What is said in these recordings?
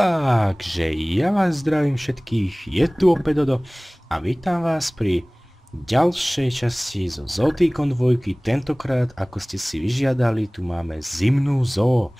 Takže ja vás zdravím všetkých, je tu opäť Dodo a vítam vás pri ďalšej časti zo Zoltíkon 2. Tentokrát, ako ste si vyžiadali, tu máme zimnú zoo.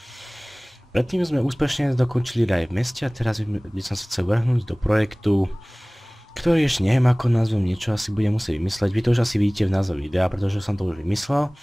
Predtým sme úspešne dokončili raj v meste a teraz by som sa chcel vrhnúť do projektu, ktorý ešte neviem ako nazvem, niečo asi budem musieť vymysleť. Vy to už asi vidíte v názve videa, pretože som to už vymyslel.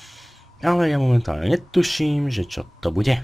Ale ja momentálne netuším, že čo to bude.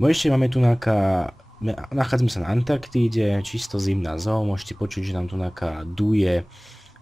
Bo ešte máme tu nejaká, nachádzame sa na Antarktíde, čisto zimná zoo, môžete počuť, že nám tu nejaká duje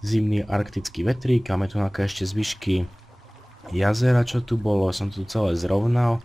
zimný arktický vetrík, máme tu nejaké ešte zvyšky jazera, čo tu bolo, som tu celé zrovnal.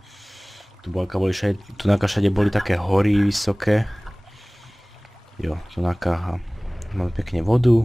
Tu boli, všade, tu nejaká všade boli také hory vysoké. Jo, tu nejaká, máme pekne vodu,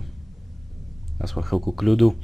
na chvíľku kľudu.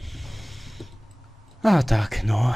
A tak, no,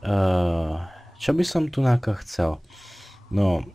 uh, čo by som tu nejaká chcel? No,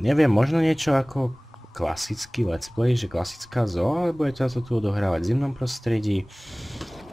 neviem, možno niečo ako klasický let's play, že klasická zoo, alebo je to sa tu odohrávať v zimnom prostredí.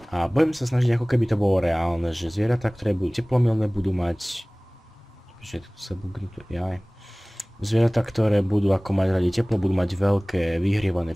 A budem sa snažiť, ako keby to bolo reálne, že zvieratá, ktoré budú teplomilné, budú mať... Že tu sa bugnú, jaj. Zvieratá, ktoré budú ako mať radi teplo, budú mať veľké vyhrievané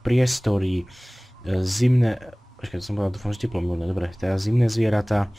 priestory, e, zimné... Počkaj, som povedal, dúfam, že teplomilné, dobre, teraz zimné zvieratá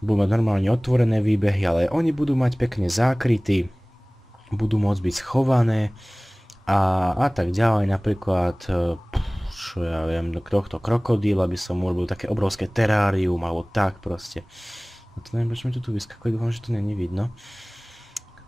budú mať normálne otvorené výbehy, ale oni budú mať pekne zákryty, budú môcť byť schované a, a tak ďalej, napríklad e, čo ja viem, tohto krokodíla by som urobil také obrovské terárium alebo tak proste. No to neviem, prečo mi to tu vyskakuje, dúfam, že to není vidno.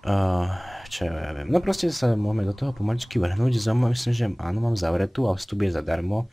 Uh, čo ja viem, no proste sa môžeme do toho pomaličky vrhnúť, Zaujímavé, myslím, že áno, mám zavretú a vstup je zadarmo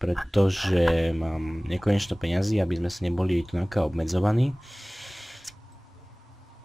pretože mám nekonečno peňazí, aby sme sa neboli tu obmedzovaní.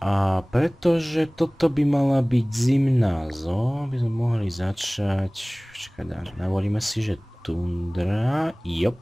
A pretože toto by mala byť zimná zo, by sme mohli začať, čakaj, navolíme si, že tundra, jop.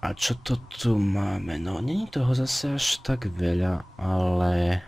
A čo to tu máme? No, není toho zase až tak veľa, ale...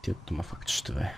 Ty to ma fakt štve.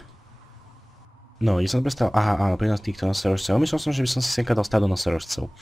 No, ja som predstavil, aha, áno, prínos týchto nosorožcov. Myslel som, že by som si senka dal stádo nosorožcov.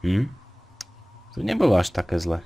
Hm? To nebolo až také zle.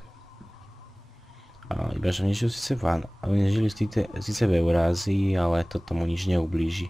A iba, že oni žijú síce v, oni žili síce, v Eurázii, ale to tomu nič neublíži.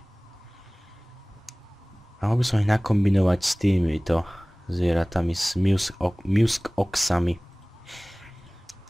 A by som ich nakombinovať s týmito zvieratami, s musk, oxami.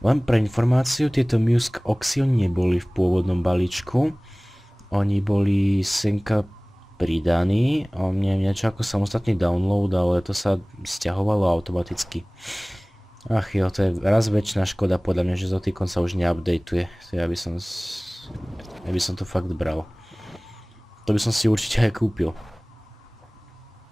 Len pre informáciu, tieto musk oxy neboli v pôvodnom balíčku. Oni boli senka pridaní, on mne niečo ako samostatný download, ale to sa stiahovalo automaticky. Ach jo, to je raz väčšiná škoda podľa mňa, že Zotikon sa už neupdateuje. To ja by som, ja by som to fakt bral. To by som si určite aj kúpil.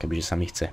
Kebyže sa mi chce.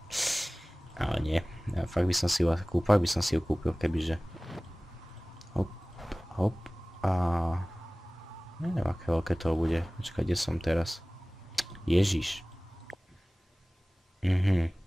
ale nie, ja fakt by som si ju kúpil, by som si ju kúpil, kebyže. Hop, hop a... Neviem, aké veľké to bude. Počkaj, kde som teraz? Ježiš. Mhm.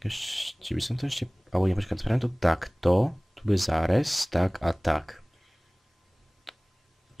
Ešte by som to ešte... Alebo nie, počkaj, spravím to takto. Tu bude zárez, tak a tak.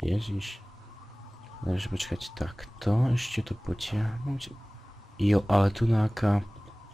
Ježiš. Takže počkať, takto. Ešte to potiahnuť. Jo, ale tu nejaká...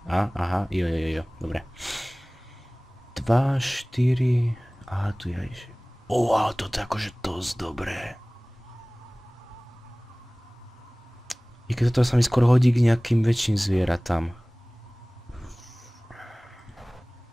A, aha, jo, jo, jo, dobre. 2, 4... Aha, tu je aj... O, ale toto je akože dosť dobré. I keď toto sa mi skôr hodí k nejakým väčším zvieratám.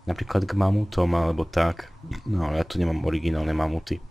Napríklad k mamutom alebo tak. No ale ja tu nemám originálne mamuty.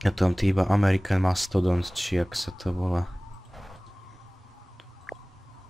Ja tu mám iba American Mastodon, či jak sa to volá.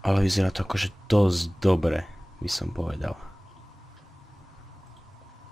Ale vyzerá to akože dosť dobre, by som povedal.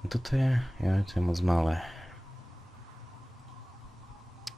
Toto je, ja, to je moc malé.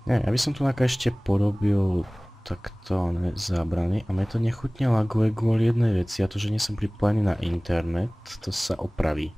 Nie, ja by som tu ešte porobil takto zábrany a mne to nechutne laguje kvôli jednej veci a to, že nie som pripojený na internet, to sa opraví.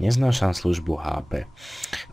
Neznášam službu HP.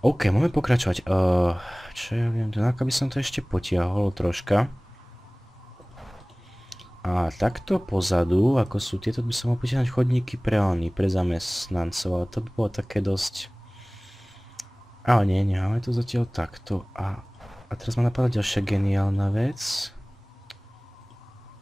OK, môžeme pokračovať. Uh, čo ja viem, tak by som to ešte potiahol troška. A takto pozadu, ako sú tieto, by som mohol potiahnuť chodníky pre oni, pre zamestnancov, ale to by bolo také dosť... Ale nie, necháme to zatiaľ takto. A, a teraz ma napadá ďalšia geniálna vec.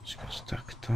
Počkať, takto.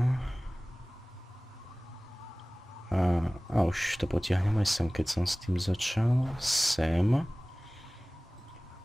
A, a už to potiahnem aj sem, keď som s tým začal. Sem.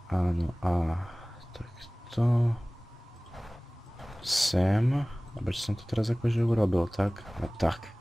Áno, a takto. Sem. A prečo som to teraz akože urobil, tak? A tak.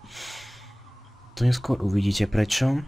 To neskôr uvidíte prečo.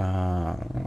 A,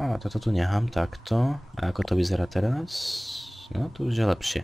a toto tu nechám takto. A ako to vyzerá teraz? No, tu už je lepšie.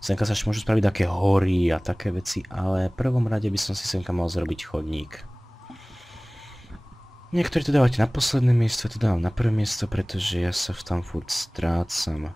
Senka sa ešte môžu spraviť také hory a také veci, ale v prvom rade by som si senka mal zrobiť chodník. Niektorí to dávate na posledné miesto, to dávam na prvé miesto, pretože ja sa v tam furt strácam.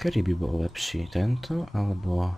Kedy by bol lepší? Tento? Alebo...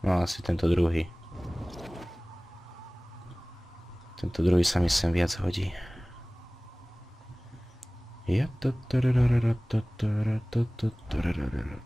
No asi tento druhý. Tento druhý sa mi sem viac hodí.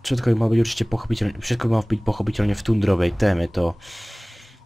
Všetko by malo byť určite pochopiteľne, všetko by malo byť pochopiteľne v tundrovej téme, to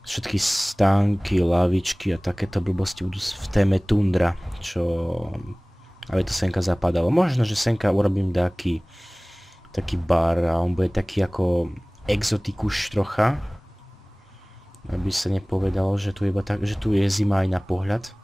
všetky stánky, lavičky a takéto blbosti budú v téme tundra, čo aby to Senka zapadalo. Možno, že Senka urobím taký taký bar a on bude taký ako exotikuš trocha. Aby sa nepovedalo, že tu iba tak, že tu je zima aj na pohľad.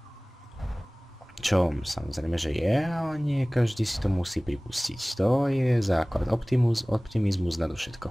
Čo samozrejme, že je, ale nie každý si to musí pripustiť. To je základ. Optimus, optimizmus na všetko.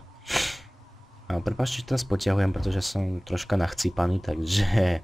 A prepáčte, že teraz potiahujem, pretože som troška nachcípaný, takže...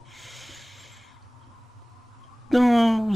No,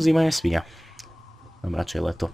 zima je svinia. Mám radšej leto.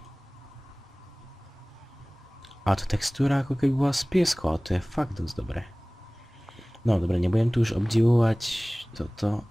A tá textúra ako keby bola z piesku, ale to je fakt dosť dobré. No dobre, nebudem tu už obdivovať toto.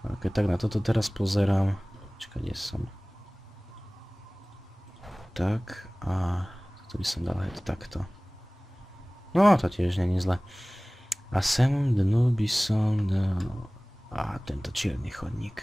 Keď tak na toto teraz pozerám. Čakaj, kde som? Tak a toto by som dal hej takto. No to tiež není zle. A sem dnu by som dal... A tento čierny chodník.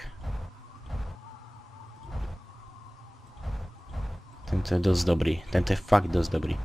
Tento je dosť dobrý. Tento je fakt dosť dobrý.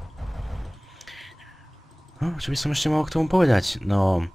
No, čo by som ešte mohol k tomu povedať? No,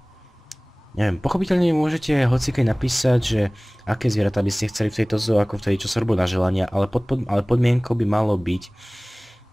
neviem, pochopiteľne môžete hocikej napísať, že aké zvieratá by ste chceli v tejto zoo, ako v tej, čo sa robí na želania, ale, pod, pod, ale podmienkou by malo byť,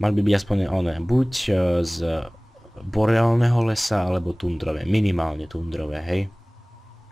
mali by byť aspoň one, buď uh, z boreálneho lesa, alebo tundrové, minimálne tundrové, hej?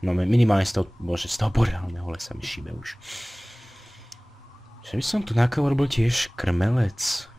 No minimálne z toho, bože, z toho boreálneho lesa mi šíbe už. Že by som tu na robil tiež krmelec.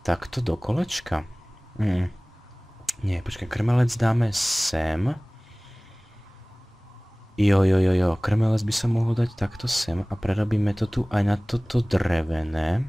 Takto do kolečka. Hmm. Nie, počkaj, krmelec dáme sem. Jo, jo, jo, jo, krmelec by sa mohol dať takto sem a prerobíme to tu aj na toto drevené.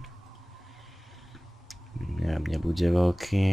Neviem, nebude veľký.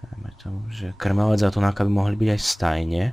Dáme tomu, že krmelec a tunáka by mohli byť aj stajne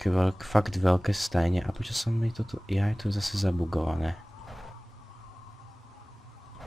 také veľk, fakt veľké stajne. A prečo som mi toto... Ja, je to zase zabugované.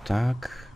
Tak.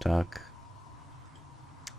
Tak.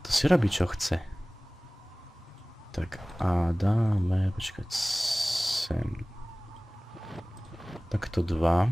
To si robí, čo chce. Tak a dáme... Počkať sem. Takto dva.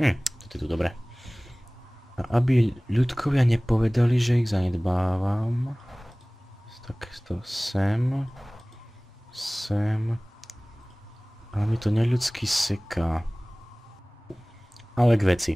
Hm, toto je tu dobre. A aby ľudkovia nepovedali, že ich zanedbávam, tak to sem. Sem. Ale mi to neľudsky seká. Ale k veci.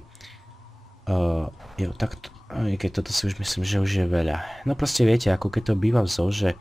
Uh, jo, tak to, aj keď toto si už myslím, že už je veľa. No proste viete, ako keď to býva v zoo, že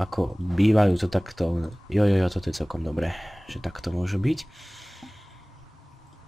ako bývajú to takto, jo, jo, jo, toto je celkom dobré, že takto môže byť.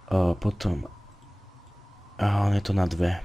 Uh, potom, a je to na dve.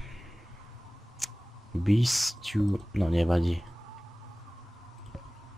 Beastiu, no nevadí.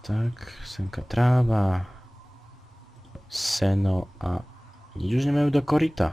Tak, semka tráva, seno a nič už nemajú do korita.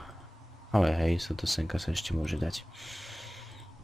Ale hej, sa to senka sa ešte môže dať.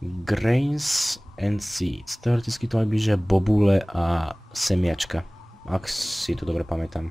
Grains and seeds. Teoreticky to byť, že bobule a semiačka. Ak si to dobre pamätám.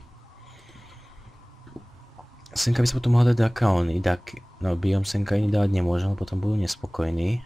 Senka by sa potom mohla dať dakaony. Dak, no biom senka iný dávať nemôžem, potom budú nespokojní.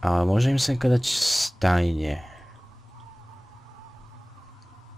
Ale môžem im senka dať stajne.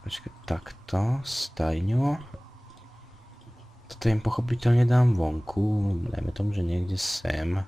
Počkaj, takto, stajňo. Toto im pochopiteľne dám vonku, dajme tomu, že niekde sem,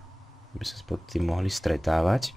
aby sa spod tým mohli stretávať.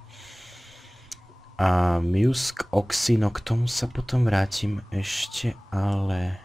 A Musk Oxino, k tomu sa potom vrátim ešte, ale...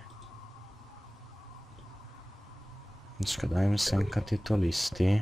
Počkaj, dajme semka tieto listy.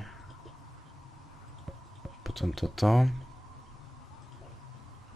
Potom toto.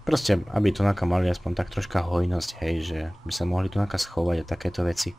Proste, aby tu naka mali aspoň tak troška hojnosť, hej, že by sa mohli tu naka schovať a takéto veci.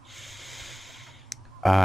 A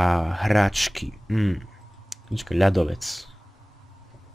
hračky. Mm. Počkaj, ľadovec.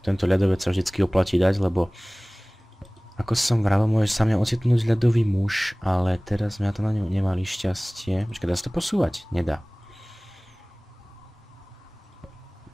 Tento ľadovec sa vždycky oplatí dať, lebo ako som vravel, môže sa mňa ocitnúť ľadový muž, ale teraz mňa to na ňu nemali šťastie. Počkaj, dá sa to posúvať? Nedá.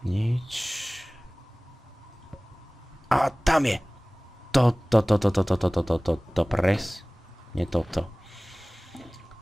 Nič. A tam je! To, to, to, to, to, to, to, to, to, to, to, pres. Nie toto.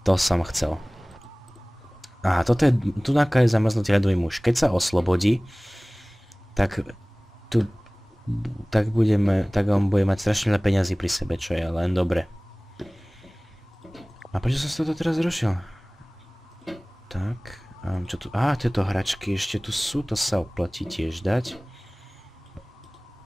To som chcel. A toto je, tu je zamrznutý ľadový muž. Keď sa oslobodí, tak tu, tak budeme, tak on bude mať strašne veľa peňazí pri sebe, čo je len dobre. A prečo som sa to teraz zrušil? Tak, čo tu, á, tieto hračky ešte tu sú, to sa oplatí tiež dať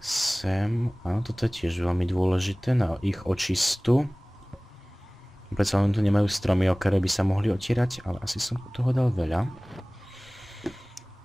sem. Áno, toto je tiež veľmi dôležité na ich očistu. Predsa len tu nemajú stromy, o ktoré by sa mohli otierať, ale asi som toho dal veľa.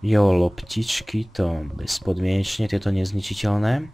Jo, loptičky, to bezpodmienečne, tieto nezničiteľné.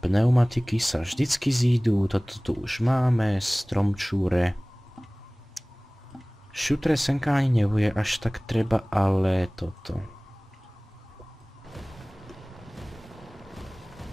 Pneumatiky sa vždycky zídu, toto tu už máme, stromčúre. Šutre senka ani nebude až tak treba, ale toto.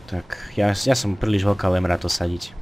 Tak, ja, ja som príliš veľká lemra to sadiť.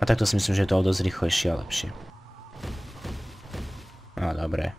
A takto si myslím, že je to o dosť rýchlejšie a lepšie. Á, dobre.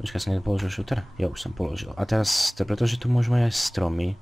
Počkaj, som nepoložil šuter? Ja už som položil. A teraz, to pretože tu môžeme aj stromy,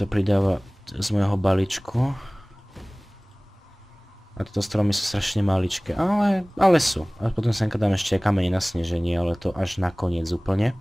to pridáva z môjho balíčku. A tieto stromy sú strašne maličké, ale, ale sú. A potom sem dám ešte aj na sneženie, ale to až nakoniec úplne.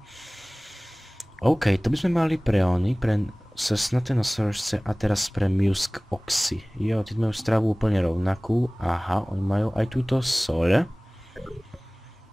OK, to by sme mali pre oni, pre sesnaté nosorožce a teraz pre musk oxy. Jo, tí majú stravu úplne rovnakú. Aha, oni majú aj túto soľ.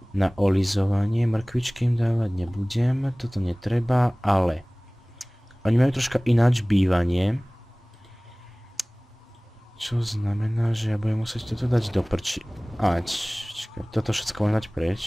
Na olizovanie mrkvičky im dávať nebudem, toto netreba, ale... Oni majú troška ináč bývanie. Čo znamená, že ja budem musieť toto dať do prči... A, čakaj, toto všetko môžem dať preč.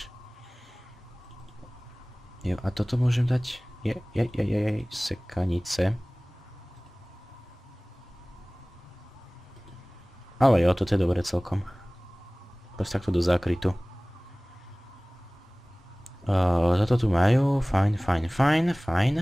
Jo, a toto môžem dať... Je, sekanice. Ale jo, toto je dobre celkom. Proste takto do zákrytu. Toto tu majú, fajn, fajn, fajn, fajn.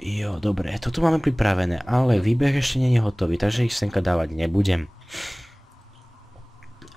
Jo, dobre, toto máme pripravené, ale výbeh ešte nie je hotový, takže ich senka dávať nebudem.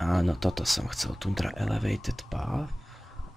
Áno, toto som chcel, Tundra Elevated Path.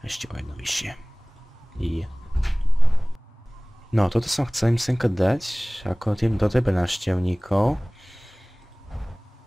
Ešte o jedno vyššie. Je. No, toto som chcel im senka dať, ako tým, je pre návštevníkov.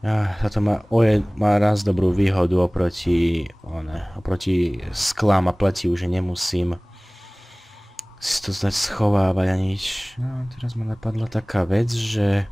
Ah, toto má, oje, má raz dobrú výhodu oproti, one, oproti sklám a pleti, už nemusím si to zdať schovávať a nič. No, teraz ma napadla taká vec, že...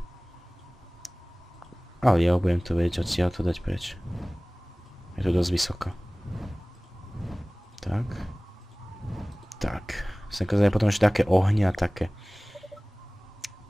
Ale ja budem to vedieť odtiaľ to dať preč. Je to dosť vysoko. Tak. Tak. Som kazať potom ešte také ohňa, také.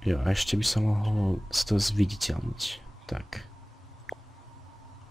Jo, a ešte by som mohol si to zviditeľniť. Tak.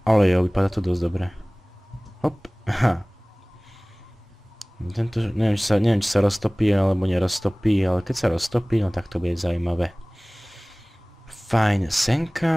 Ale jo, vypadá to dosť dobre. Hop. Aha. Tento, neviem, či sa, neviem, či sa roztopí alebo neroztopí, ale keď sa roztopí, no tak to bude zaujímavé. Fajn, senka...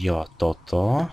Jo, toto.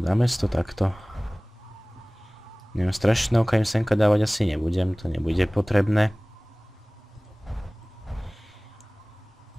Dáme si to takto. Neviem, strašné oka im senka dávať asi nebudem, to nebude potrebné.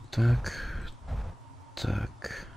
Tak. Tak.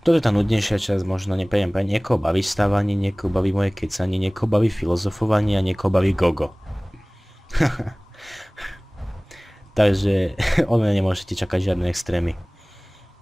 Toto je tá nudnejšia časť, možno nepriem, pre niekoho baví stávanie, niekoho baví moje kecanie, niekoho baví filozofovanie a niekoho baví gogo. Takže od mňa nemôžete čakať žiadne extrémy.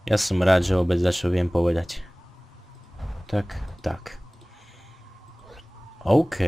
Ja som rád, že vôbec za čo viem povedať. Tak, tak. OK.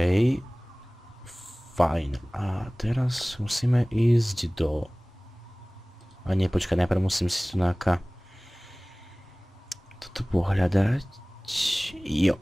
Fajn. A teraz musíme ísť do... A nie, počkaj, najprv musím si tu náka toto pohľadať. Jo.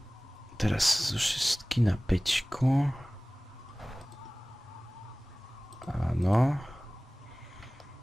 Teraz zo šestky na pečku. Áno.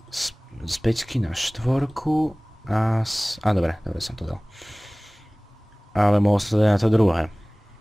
Z, z pečky na štvorku. A, z, a dobre, dobre som to dal. Ale mohol to dať na to druhé.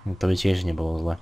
To by tiež nebolo zle.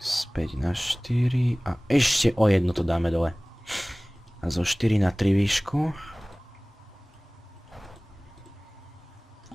Späť na 4 a ešte o jedno to dáme dole. A zo 4 na 3 výšku.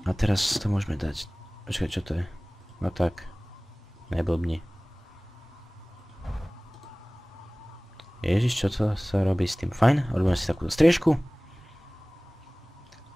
A teraz to môžeme dať. Počkaj, čo to je? No tak. Neblbni. Ježiš, čo to sa robí s tým? Fajn, robíme si takúto striežku.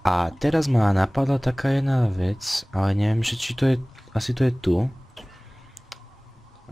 A teraz ma napadla taká jedna vec, ale neviem, že či to je... Asi to je tu.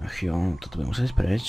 Ach jo, toto budem musieť preč.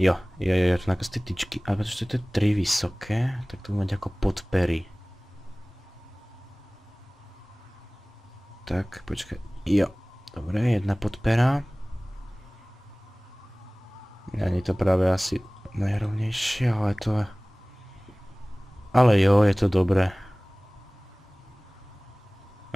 Jo, jo, jo, to nejaké tyčky. A pretože to je 3 vysoké, tak to bude mať ako podpery. Tak, počkaj. Jo, dobre, jedna podpera. Ani to práve asi najrovnejšie, ale to je... Ale jo, je to dobré.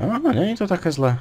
Á, nie je to také zlé.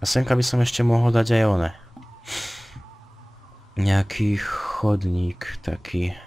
A semka by som ešte mohol dať aj one. Nejaký chodník taký.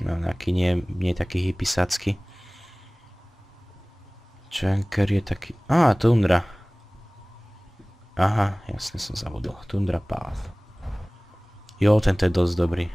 No nejaký nie, nie taký hypisácky. Čenker je taký... Á, tundra. Aha, jasne som zabudol. Tundra Path. Jo, tento je dosť dobrý.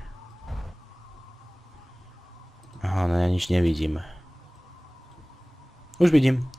Aha, no ja nič nevidím. Už vidím.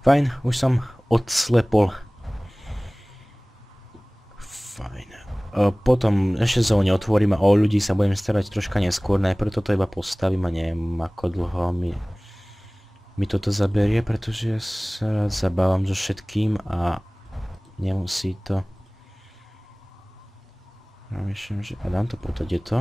Fajn, už som odslepol. Fajn. E, potom ešte zóne otvorím a o ľudí sa budem starať troška neskôr. Najprv toto iba postavím a neviem ako dlho mi, mi toto zaberie, pretože ja sa zabávam so všetkým a nemusí to... No, myslím, že... A dám to potom, kde to?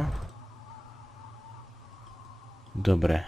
Dobre.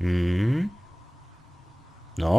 Hmm. No,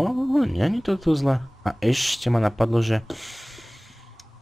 není to tu zle. A ešte ma napadlo, že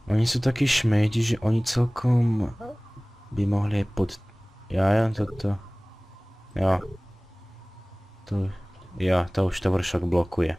oni sú takí šmejdi, že oni celkom by mohli aj pod... Ja, ja, toto... Jo. To... Jo, to už to vršok blokuje.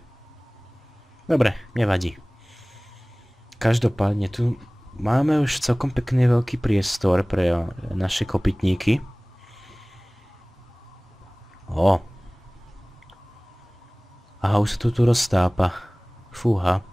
Dobre, nevadí. Každopádne tu máme už celkom pekný veľký priestor pre naše kopytníky. O, Aha, už sa to tu roztápa. Fúha.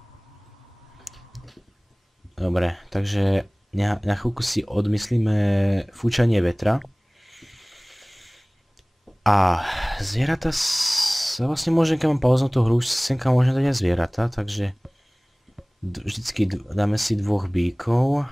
Dobre, takže na, na chvíľku si odmyslíme fúčanie vetra. A zvieratá sa vlastne môžem, keď mám pauznutú hru, senka môžem dať aj zvieratá, takže vždycky dáme si dvoch bíkov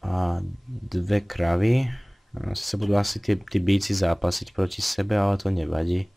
a dve kravy. Sa budú asi tie, tí bíci zápasiť proti sebe, ale to nevadí.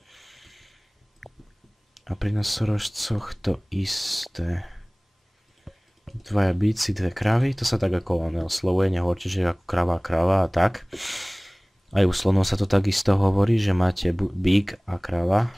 A pri nosorožcoch to isté. Dvaja bíci, dve kravy, to sa tak ako neoslovuje, nehovorte, že ako krava krava a tak. Aj u slonov sa to takisto hovorí, že máte bík a krava.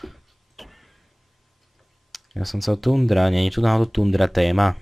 Ja som chcel tundra, nie je tu náhodou tundra téma.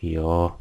Jo.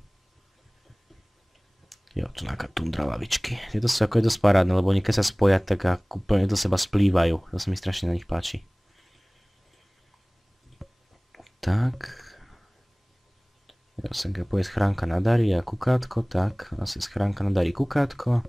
Jo, tu nejaká tundra lavičky. Tieto sú ako je dosť parádne, lebo oni keď sa spoja, tak úplne do seba splývajú. To sa mi strašne na nich páči. Tak. Ja sem povie schránka na dary a kukátko, tak, asi schránka na dary kukátko.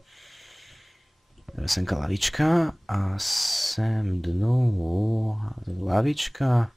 Semka lavička a sem dnu lavička.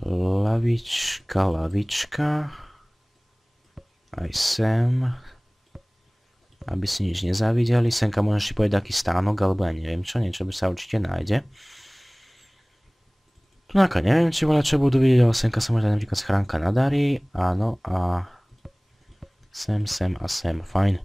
Lavička, lavička. Aj sem. Aby si nič nezávideli. Semka možno si povedať aký stánok, alebo ja neviem čo, niečo by sa určite nájde. No ako neviem, či bola čo budú vidieť, ale semka sa dať napríklad schránka na dary. Áno, a sem, sem a sem, fajn.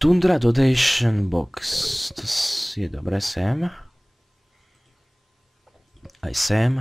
Tundra Donation Box, to je dobré, sem. Aj sem.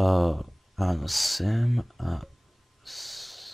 Uh, áno, sem a...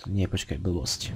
Nie, počkaj, blbosť.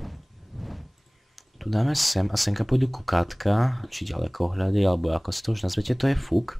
Tu dáme sem a semka pôjdu kukátka, či ďaleko hľady, alebo ako si to už nazvete, to je fúk.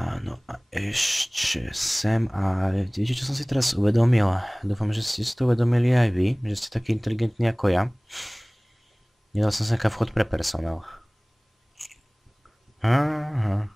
Áno, a ešte sem a viete, čo som si teraz uvedomil? Dúfam, že ste si to uvedomili aj vy, že ste takí inteligentní ako ja. Nedal som sa vchod pre personál. Aha.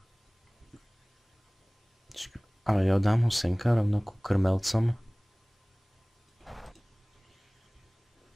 Ale ja dám ho senka rovno ku krmelcom.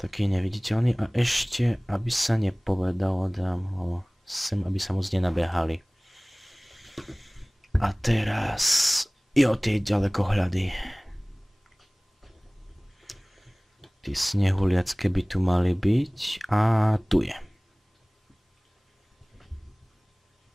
Taký neviditeľný. A ešte, aby sa nepovedalo, dám ho sem, aby sa moc nenabehali. A teraz... Jo, tie ďalekohľady. Tie snehuliacké by tu mali byť. A tu je.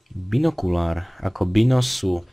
Binokulár. Ako bino sú...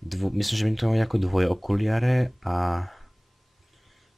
Dvo, myslím, že by to ako dvoje okuliare a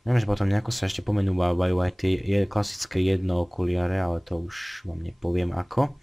Neviem, že potom nejako sa ešte pomenúvajú aj tie je klasické jedno okuliare, ale to už vám nepoviem ako.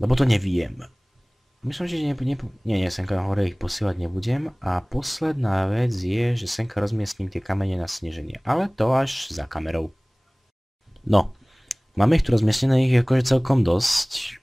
Lebo to neviem. Myslím, že ne, ne, nie, nie, senka hore ich posielať nebudem. A posledná vec je, že senka rozmiestním tie kamene na sneženie. Ale to až za kamerou. No, máme ich tu rozmiestnené, ich akože celkom dosť.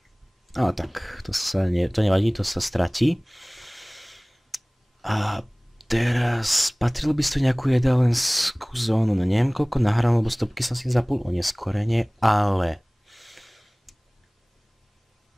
Ale tak, to sa ne, to nevadí, to sa stratí. A Teraz patrilo by to nejakú jedalenskú zónu, no neviem koľko nahrám, lebo stopky som si zapol o neskorene, ale...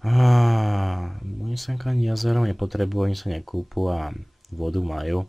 oni sa ani jazero nepotrebujú, oni sa nekúpu a vodu majú.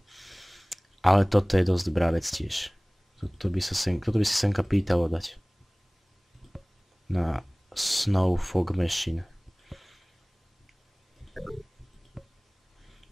Ale toto je dosť dobrá vec tiež. Toto by, sa sen, toto by si senka pýtalo dať. Na Snow Fog Machine.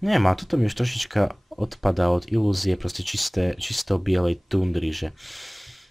Nemá, toto mi už trošička odpadá od ilúzie proste čisté, čisto bielej tundry, že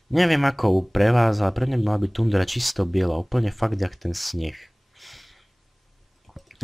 neviem ako pre vás, ale pre mňa by mala byť tundra čisto biela, úplne fakt jak ten sneh.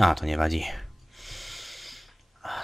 Á, to nevadí.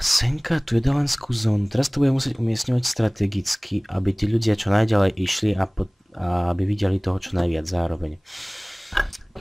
Senka tu je dalenskú zónu, teraz to budem musieť umiestňovať strategicky, aby tí ľudia čo najďalej išli a, po, a aby videli toho čo najviac zároveň.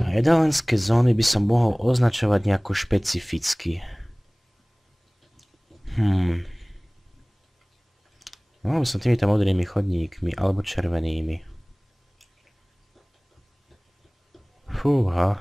Jedalenské zóny by som mohol označovať nejako špecificky. Hmm. No, by som týmito modrými chodníkmi, alebo červenými. Fúha.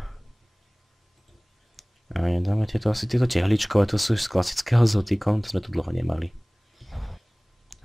A nedáme tieto, asi tieto tehličkové, to sú z klasického zotikon, to sme tu dlho nemali.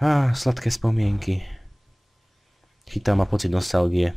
Á, sladké spomienky. Chytá ma pocit nostalgie.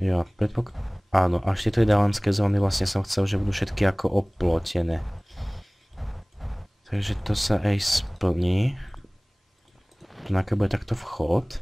Jo, predpok... Áno, až tieto ideálne zóny vlastne som chcel, že budú všetky ako oplotené. Takže to sa aj splní. Tu bude takto vchod.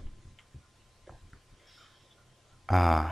A...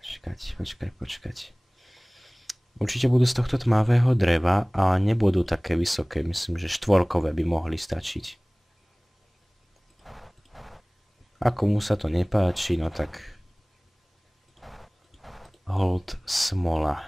Počkať, počkať, počkať. Určite budú z tohto tmavého dreva, ale nebudú také vysoké. Myslím, že štvorkové by mohli stačiť. Ako mu sa to nepáči, no tak... Hold smola.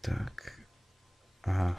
Tak. Aha.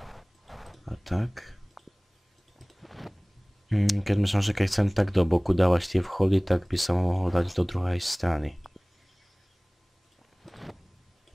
A tak. Hm, keď myslím, že keď chcem tak do boku dávať tie vchody, tak by som mohol dať do druhej strany.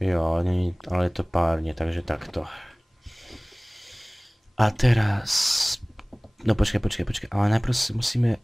Jo, nie, ale je to párne, takže takto. A teraz... No počkaj, počkaj, počkaj, ale najprv musíme...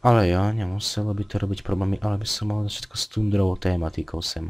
Ale jo, nemuselo by to robiť problémy, ale by som mal všetko s tundrovou tématikou sem.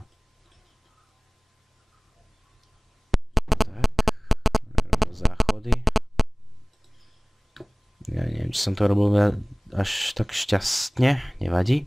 Ja neviem, či som to robil až tak šťastne, nevadí.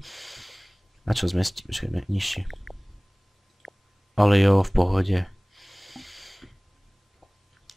A čo zmestí? Počkajme, nižšie. Ale jo, v pohode.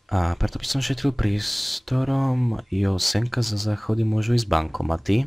A preto by som šetril priestorom. Jo, senka za záchody môžu ísť bankomaty.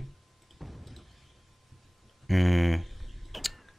Hmm.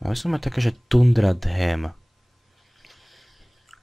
Ale som mať také, že Tundra Dhem.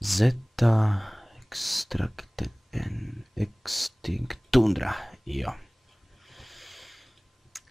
Zeta Extracted N Extinct Tundra. Jo.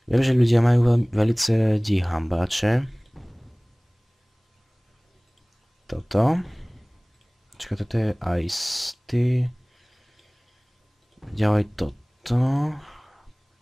Viem, že ľudia majú veľ, velice radi hambáče. Toto. Čaká, toto je Ice Ďalej toto.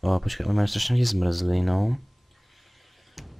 O, počkaj, oni strašne ľudí zmrzlinou.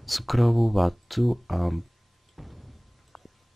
Cukrovú vatu a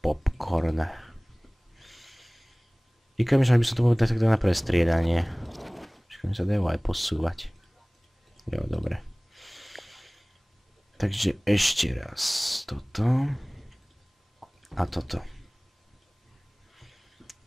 popcorn. Vykajme, že by som to mohol dať takto na prestriedanie. Počkaj, sa dajú aj posúvať. Jo, dobre. Takže ešte raz toto. A toto.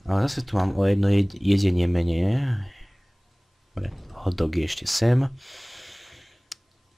Ale zase tu mám o jedno jedenie menej. Dobre, hotdog je ešte sem.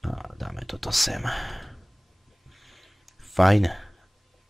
A dáme toto sem. Fajn.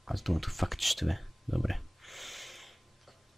A ma tu fakt štve. Dobre.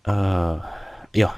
Uh, jo.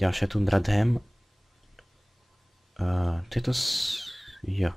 Ďalšia tundra Dhem. Uh, tieto s... Jo.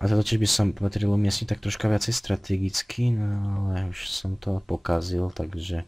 A toto čiže by som patril umiestniť tak troška viacej strategicky, no ale už som to pokazil, takže...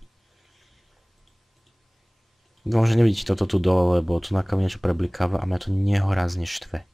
Dúfam, nevidíte toto tu dole, lebo tu na niečo preblikáva a mňa to nehorazne štve.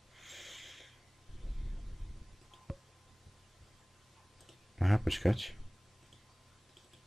Aha, počkať.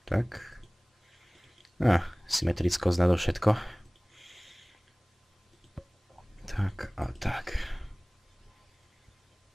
Tak. Ah, symetricko znado všetko. Tak a tak.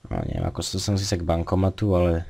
No, neviem, ako som si sa k bankomatu, ale...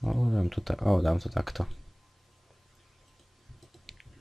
O, dám to, ta o, dám to takto.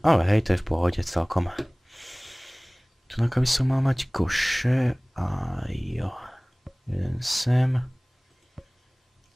Ale hej, to je v pohode celkom. Tu by som mal mať koše a jo. Jeden sem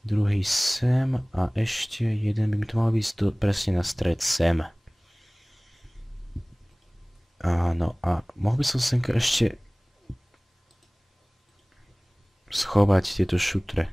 druhý sem a ešte jeden by mi to mal byť presne na stred sem. Áno, a mohol by som semka ešte schovať tieto šutre.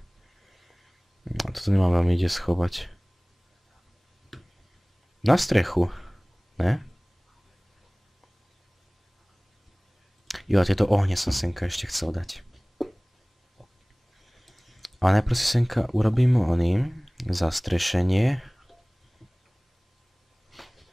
No, toto nemám veľmi ide schovať. Na strechu, ne? Jo, a tieto ohne som semka ešte chcel dať. A najprv si senka urobím oný zastrešenie.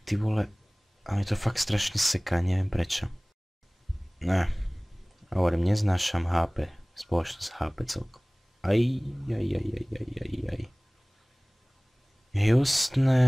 Ty vole, a mi to fakt strašne seká, neviem prečo. Ne, hovorím, neznášam HP, spoločnosť HP celkom. Aj, aj, aj, aj, aj, aj, aj. Justné...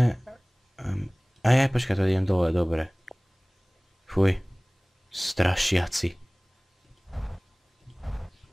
Aj, aj, počkaj, to idem dole, dobre. Fuj. Strašiaci.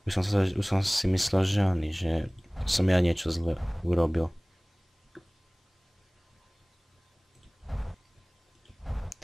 Už som, sa, už som si myslel, že oni, že som ja niečo zle urobil.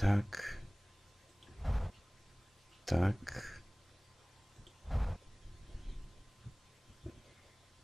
Tak. Tak.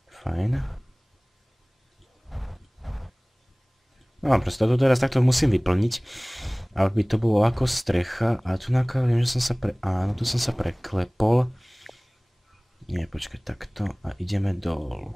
Fajn. No proste to teraz takto musím vyplniť. Aby to bolo ako strecha. A tu na viem, že som sa pre... Áno, tu som sa preklepol. Nie, počkaj, takto a ideme dolu.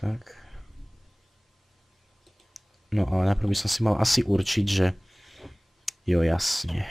Tak. No ale najprv by som si mal asi určiť, že... Jo, jasne.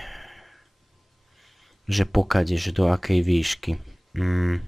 Že pokade, že do akej výšky. Mm.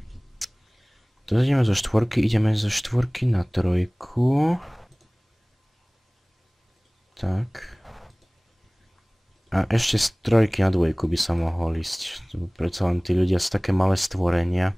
To ideme zo štvorky, ideme zo štvorky na trojku. Tak. A ešte z trojky na dvojku by sa mohol ísť. Preto len tí ľudia sú také malé stvorenia.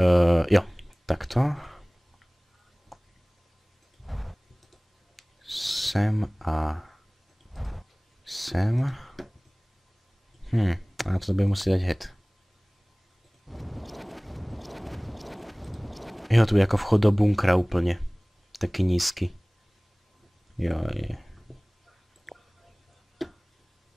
Uh, jo, takto. Sem a sem. Hm, a to by musieť dať head. Jo, tu je ako vchod do bunkra úplne taký nízky. Joj.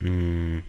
Mm,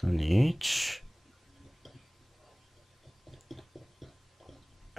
to nič.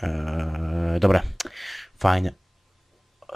Uh, dobre, fajn.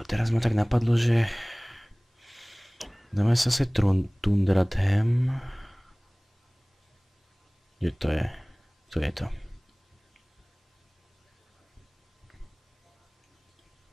Teraz ma tak napadlo, že dáme sa sa Tundradhem. Kde to je? Tu je to.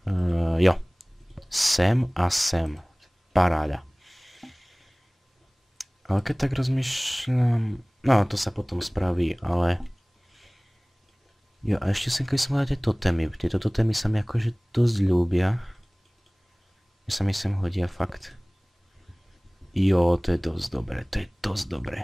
Uh, jo. Sem a sem. Paráda. Ale keď tak rozmýšľam... No, to sa potom spraví, ale... Jo, a ešte sem keď som hľadať totémy. Tieto totémy sa mi akože dosť ľúbia. Mne sa mi sem hodia fakt. Jo, to je dosť dobré, to je dosť dobré.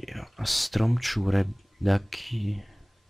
Jo, a stromčúre, taký...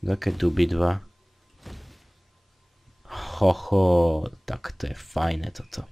Také duby dva. Hoho, tak to je fajné toto.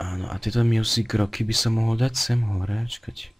Áno, a tieto music roky by som mohol dať sem hore, čakať.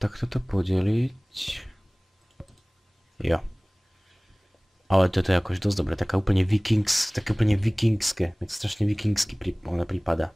Tak toto podeliť. Jo. Ale toto je akože dosť dobré, taká úplne vikings, také úplne vikingské, mi to strašne vikingsky prípada.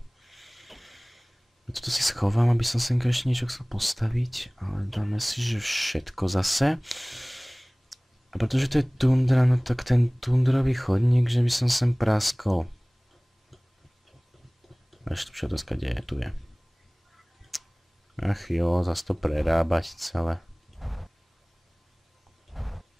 Toto si schovám, aby som sem ešte niečo chcel postaviť, ale dáme si, že všetko zase. A pretože to je tundra, no tak ten tundrový chodník, že by som sem praskol. Ešte všetko skade je, tu je. Ach jo, zase to prerábať celé.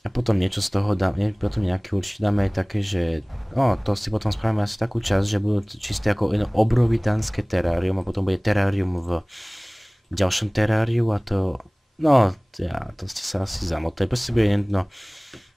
A potom niečo z toho dáme, potom nejaké určite dáme aj také, že o, to si potom spravíme asi takú časť, že budú čisté ako jedno obrovitánske terárium a potom bude terárium v ďalšom teráriu a to, no, ja, to ste sa asi zamotali, proste bude jedno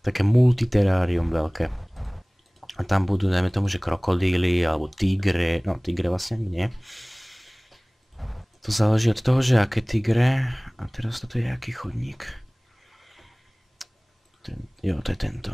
také multiterárium veľké. A tam budú, dajme tomu, že krokodíly alebo tigre, no tigre vlastne nie. To záleží od toho, že aké tigre, a teraz toto je aký chodník. Ten, jo, to je tento.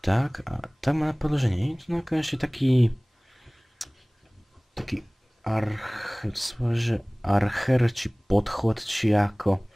Tak, a tam ma napadlo, že nie je to ešte taký... Taký arch... že archer, či podchod, či ako...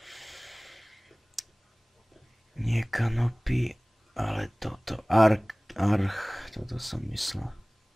Nie kanopy, ale toto... Arch... Arch... Toto som myslel.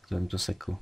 Ktorým to seku.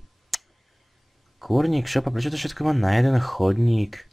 Kúrnik, šopa, prečo to všetko má na jeden chodník?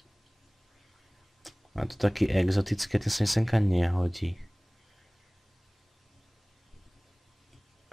A to taký exotické, ten sa mi senka nehodí.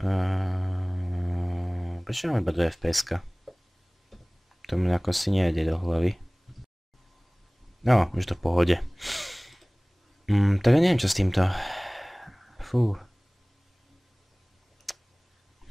Uh, prečo mám iba 2 fps -ka? To mi ako si nejde do hlavy. No, už to v pohode. Mm, tak ja neviem čo s týmto. Fú.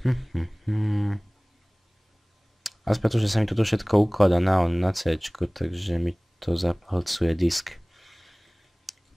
Hm, hm, hm. Že sa mi toto všetko ukladá na on, na C, takže mi to zahlcuje disk.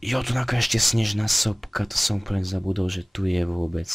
Jo, tu taká ešte snežná sopka, to som úplne zabudol, že tu je vôbec.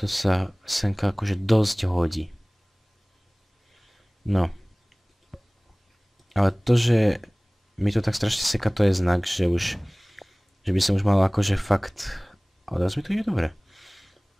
To sa senka akože dosť hodí. No. Ale to, že mi to tak strašne seka, to je znak, že už... Že by som už mal akože fakt... Ale teraz mi to ide dobre.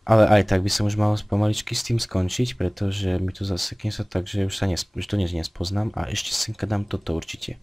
Ale aj tak by som už mal pomaličky s tým skončiť, pretože mi to zasekne sa tak, že už sa nesp už to nespoznám a ešte senka dám toto určite.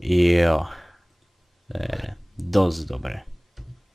Jo. Je dosť dobré.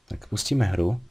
Tak pustíme hru.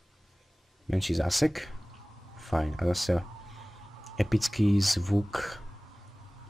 Menší zásek. Fajn. A zase epický zvuk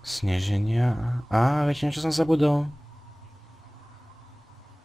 sneženia. A viete, čo som zabudol?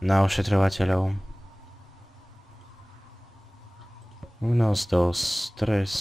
Na ošetrovateľov. Unos do stres.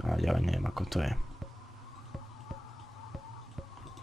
A ja neviem, ako to je.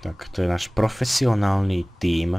Tak, to je náš profesionálny tím.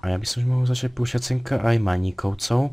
A ja by som už mohol začať púšťať senka aj maníkovcov.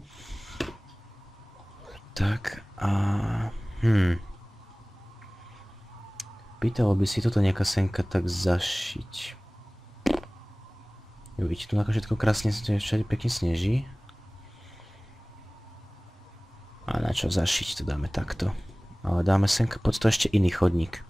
Tak a... Hm. Pýtalo by si toto nejaká senka tak zašiť. Jo, vidíte tu ako všetko krásne všade pekne sneží. A na čo zašiť to dáme takto. Ale dáme senka pod to ešte iný chodník.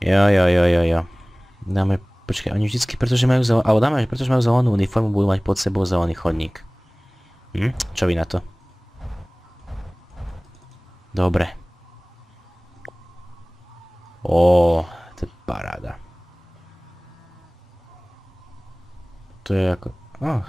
Jo, jo, jo, jo, jo. Dáme Počkaj, oni vždycky, pretože majú zelenú, alebo dáme, pretože majú zelenú uniformu, budú mať pod sebou zelený chodník. Hm? Čo vy na to? Dobre. Ó, to je paráda. To je ako... Oh.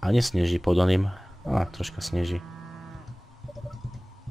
A nesneží pod oným. Á, troška sneží.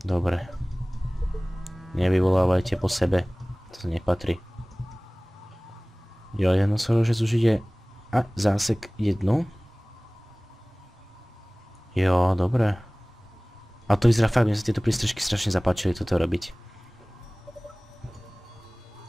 Dobre. Nevyvolávajte po sebe. To nepatrí. Jo, že už ide... A, zásek jednu. Jo, dobre. A to vyzerá fakt, mne sa tieto prístrežky strašne zapáčili toto robiť.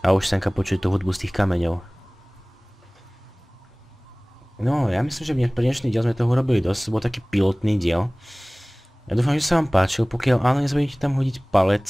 A už senka počuje tú hudbu z tých kameňov. No, ja myslím, že pre dnešný diel sme toho urobili dosť, bol taký pilotný diel. Ja dúfam, že sa vám páčil, pokiaľ áno, nezabudnite tam hodiť palec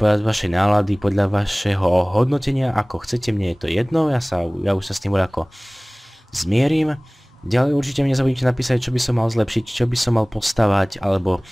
podľa vašej nálady, podľa vašeho hodnotenia, ako chcete, mne je to jedno, ja, sa, ja už sa s tým ako zmierim. Ďalej určite mi nezabudnite napísať, čo by som mal zlepšiť, čo by som mal postavať, alebo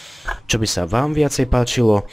čo by sa vám viacej páčilo,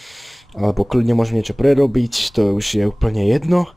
alebo kľudne môžem niečo prerobiť, to už je úplne jedno.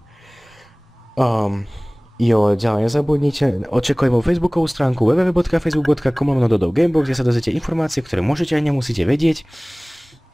Um, jo, ďalej nezabudnite, očekujem moju facebookovú stránku www.facebook.com Gamebox, kde sa dozviete informácie, ktoré môžete aj nemusíte vedieť.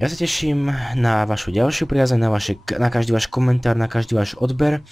Ja sa teším na vašu ďalšiu priazeň, na, vaše, na každý váš komentár, na každý váš odber,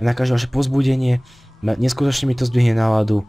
na každé vaše pozbudenie. Neskutočne mi to zdvihne náladu.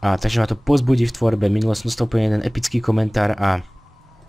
A takže ma to pozbudí v tvorbe. Minule som dostal jeden epický komentár a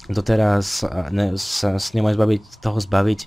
doteraz ne, sa s nemôžem zbaviť, toho zbaviť,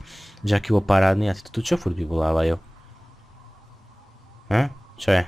že aký bol parádny a títo tu čo furt vyvolávajú? Hm? Čo je?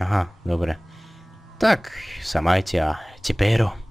Aha, dobre. Tak, sa majte a tepéro.